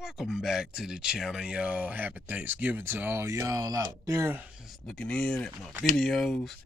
Welcome back to the channel, y'all. Happy Thanksgiving to all y'all out there just looking in at my videos.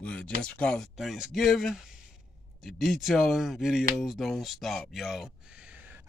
But just because of Thanksgiving, the detailing videos don't stop, y'all.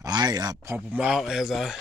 I, I pump them out as I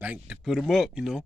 think to put them up, you know.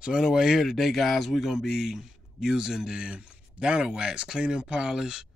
So anyway, here today, guys, we're going to be using the DinoWax cleaning polish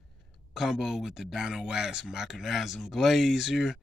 combo with the DinoWax micronizing glaze here.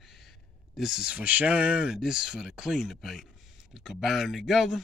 This is for shine and this is for the clean the paint. You combine them together,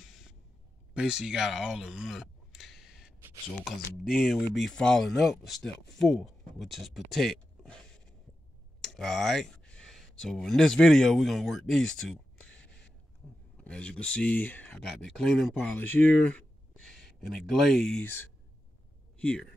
basically you got it all in one. So, because then we'll be following up step four, which is protect. Alright. So, in this video, we're to work these two. As you can see, I got the cleaning polish here and the glaze here.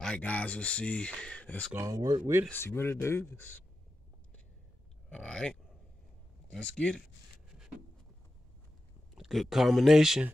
Alright, guys, let's see. Let's go and work with it, see what it does. All right, let's get it. Good combination.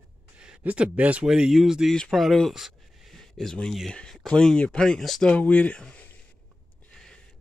It's the best way to use these products is when you clean your paint and stuff with it.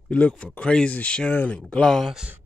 We look for crazy shine and gloss.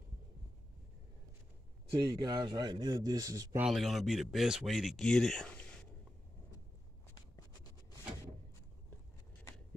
Tell you guys right now, this is probably gonna be the best way to get it.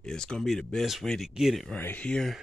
It's gonna be the best way to get it right here.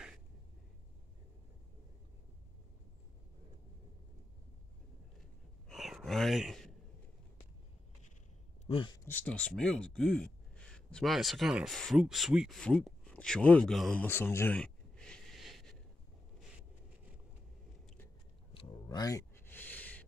Right? Mm, this stuff smells good. It smells like some kind of fruit, sweet fruit, chewing gum or some junk. All right.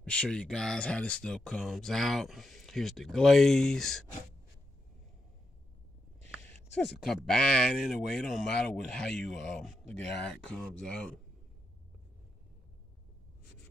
I'll show you guys how this stuff comes out. Here's the glaze. Since it combined anyway, it don't matter what how you uh, look at how it comes out.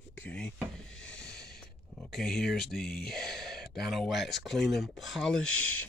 Okay. Okay, here's the DinoWax Cleaning Polish.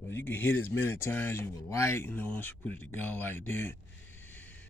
Well, you can hit it as many times you would like, you know, once you put it together like that.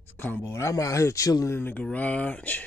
It's combo. I'm out here chilling in the garage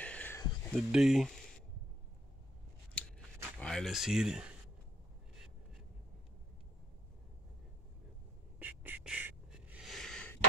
the D. Alright, let's hit it.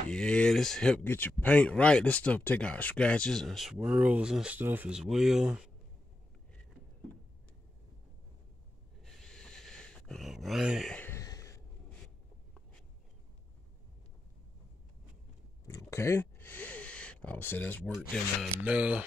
Yeah, this help get your paint right. This stuff take out scratches and swirls and stuff as well. All right. Okay. I would say that's worked in enough.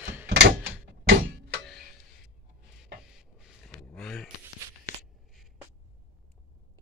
All right.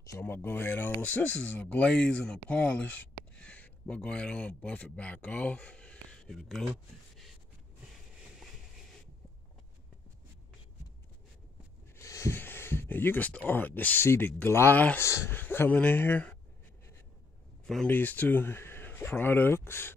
So I'm gonna go ahead on. Since it's a glaze and a polish, I'm gonna go ahead and buff it back off. Here we go. And you can start to see the gloss coming in here from these two products.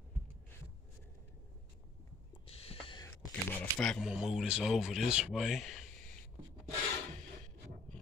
Okay, matter of fact, I'm gonna move this over this way.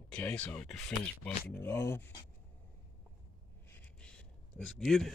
Okay, so we can finish buffing it off. Let's get it.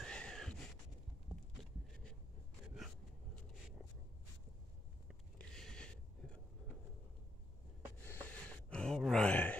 All right.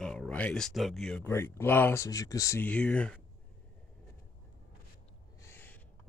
All right, this stuff give you a great gloss, as you can see here.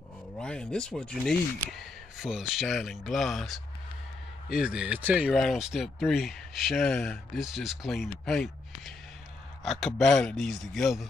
All right, and this is what you need for a shining gloss is there. It tell you right on step three, shine. This just clean the paint. I combined these together.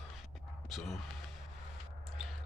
So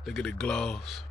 look at the gloss.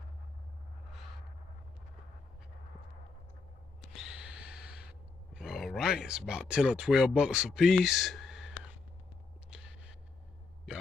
All right, it's about 10 or 12 bucks a piece.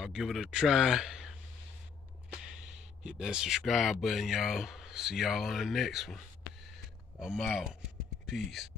Y'all give it a try. Hit that subscribe button, y'all. See y'all on the next one. I'm out. Peace.